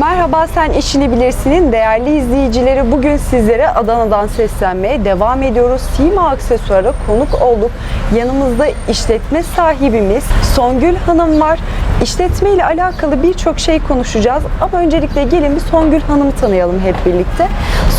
Merhaba Sen İşini Bilirsin'in değerli izleyicileri bugün sizlere Adana'dan seslenmeye devam ediyoruz. Sima Aksesuar'a konuk olduk. Yanımızda işletme sahibimiz Songül Hanım var. İşletme ile alakalı birçok şey konuşacağız ama öncelikle gelin bir Songül Hanım'ı tanıyalım hep birlikte.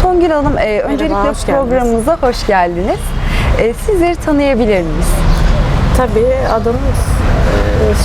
Songül Hanım e, öncelikle hoş geldiniz. programımıza hoş geldiniz. E, sizleri tanıyabilir miyiz? Tabii adım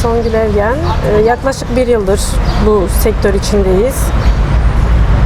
Songül Evgen. E, Yaklaşık bir yıldır bu sektör içindeyiz.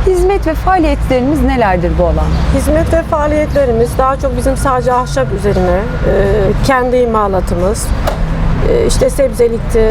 Hizmet ve faaliyetlerimiz nelerdir bu alanda? Hizmet ve faaliyetlerimiz daha çok bizim sadece ahşap üzerine, e, kendi imalatımız, e, işte sebzelikti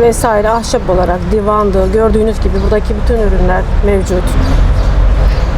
vesaire ahşap olarak divandı. Gördüğünüz gibi buradaki bütün ürünler mevcut.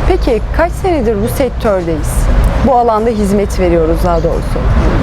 Peki kaç senedir bu sektördeyiz? Bu alanda hizmet veriyoruz daha doğrusu.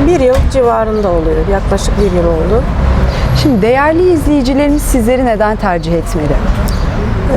Bir yıl civarında oluyor. Yaklaşık bir yıl oldu. Şimdi değerli izleyicilerimiz sizleri neden tercih etmeli?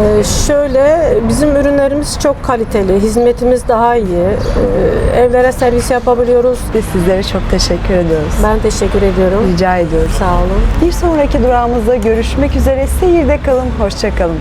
Ee, şöyle bizim ürünlerimiz çok kaliteli, hizmetimiz daha iyi. Ee, evlere servis yapabiliyoruz. Biz sizlere çok teşekkür ediyoruz. Ben teşekkür ediyorum. Rica ediyoruz. Sağ olun. Bir sonraki durağımızda görüşmek üzere. Seyirde kalın, hoşça kalın.